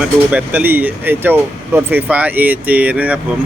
มาดูแบตเตอรี่ไอ้เจ้ารถไฟฟ้า AJ นะครับผม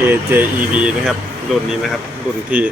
AJ EV นะครับ รุ่นนี้นะครับ รุ่นที่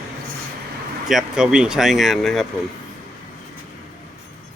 แก๊ปเขาวิ่งใช้งานนะครับผม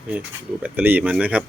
นี่ดูแบตเตอรี่มันนะครับ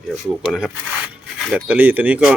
เดี๋ยวดูก่อนนะครับ แบตเตอรี่ตัวนี้ก็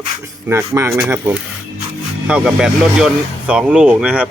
หนักมากนะครับผม เท่ากับแบตรถยนต์สองลูกนะครับ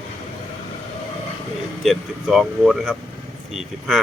เจ็ดสิบสองโวลต์นะครับสี่สิบห้า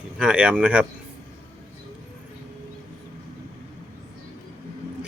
สี่ห้าแอมป์นะครับ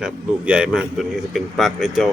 ครับลูกใหญ่มากตัวนี้จะเป็นปลั๊กไอ้เจ้า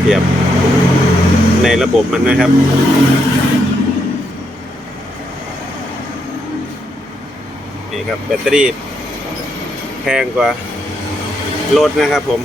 เทียบในระบบมันนะครับ นี่ครับแบตเตอรี่แพงกว่ารถนะครับผม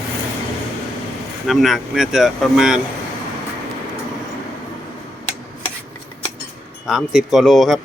น้ำหนักน่าจะประมาณ 30กว่าโลครับ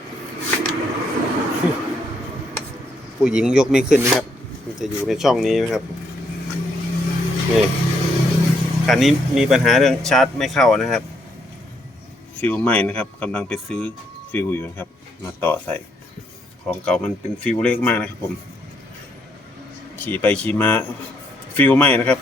ผู้หญิงยกไม่ขึ้นนะครับ มันจะอยู่ในช่องนี้นะครับ นี่คันนี้มีปัญหาเรื่องชาร์จไม่เข้านะครับ ฟิลใหม่นะครับกำลังไปซื้อฟิลอยู่นะครับ มาต่อใส่ ของเก่ามันเป็นฟิลเล็กมากนะครับ ผม ขี่ไปขี่มาฟิลใหม่นะครับ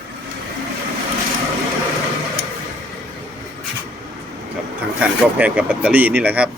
ครับทางคันก็แพงกับแบตเตอรี่นี่แหละครับ